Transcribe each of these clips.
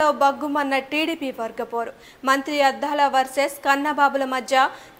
లో బగ్గుమన్న టీడీపీ వర్గపోరు. మంత్రి అద్దాల వర్సెస్ కన్నబాబుల మధ్య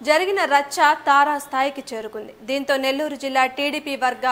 జరిగిన రచ్చ తారా స్థాయికి చేరుకుంది. దీంతో నెల్లూరు జిల్లా టీడీపీ వర్గ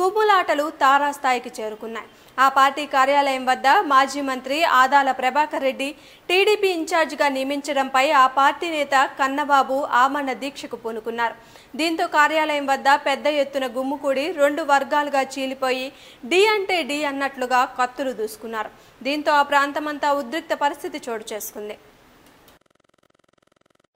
కుమ్ములాటలు తారా స్థాయికి చేరుకున్నాయి. ఆ పార్టీ కార్యాలయం వద్ద మాజీ మంత్రి ఆదాల ప్రభాకర్ రెడ్డి టీడీపీ ఇన్ఛార్జిగా నియమించడంపై ఆ పార్టీ నేత కన్నబాబు ఆమరణ దీక్షకు పూనుకున్నారు. దీంతో కార్యాలయం వద్ద పెద్ద ఎత్తున గుమ్ముకూడి రెండు వర్గాలుగా చీలిపోయి డి అంటే డి అన్నట్లుగా కత్తులు దూసుకున్నారు. దీంతో ఆ ప్రాంతమంతా ఉద్రిక్త పరిస్థితి చోటు చేసుకుంది.